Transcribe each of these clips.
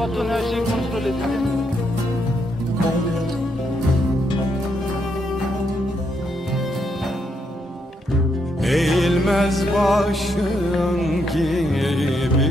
Baton her şey kontrol edildi. Eğilmez başın gibi.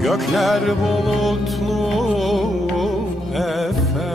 Gökler bulutlu efem.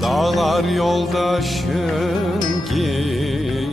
Dağlar yoldaşın gibi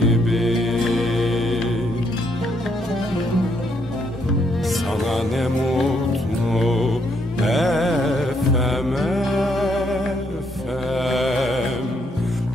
ne mutlu efem efem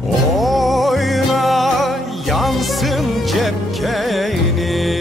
Oyna yansın cepkenin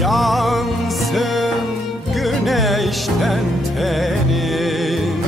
Yansın güneşten tenin.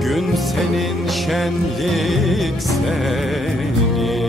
Gün senin şenlik senin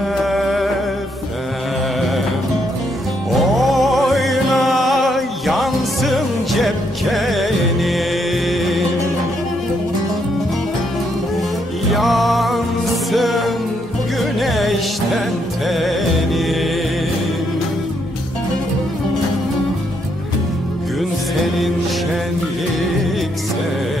senin şenlik senin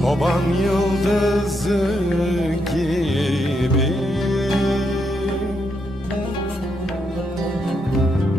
Çoban yıldızı gibi.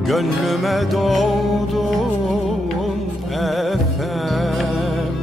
Gönlüme doğdun efem.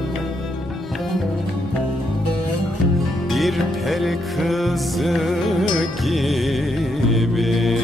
Bir peri kızı gibi.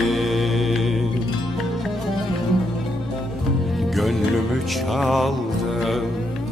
Gönlümü çaldın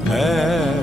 efem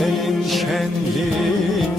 Gün senin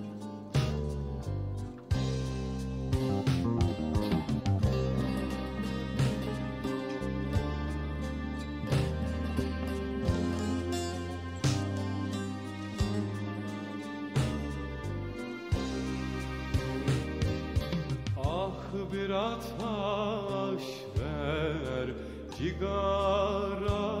bir atmaş ver cigara.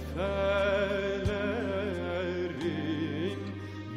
Efelerin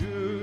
yüreği.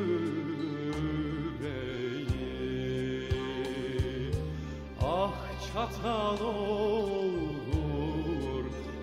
Ah çatal olur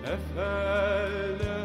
efelerin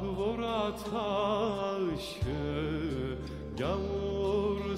Ah vur ataşı gavur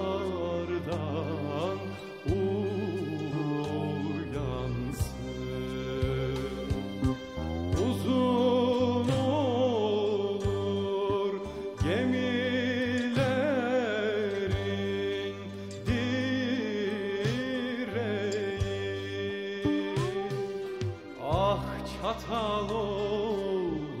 Çatal olur.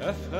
Efelerin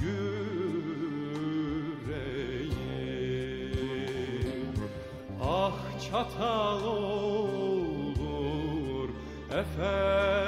yüreği. Ah çatal olur. Efelerin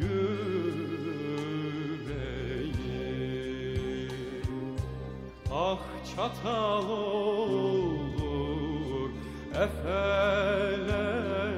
yüreği. Ah çatal olur efele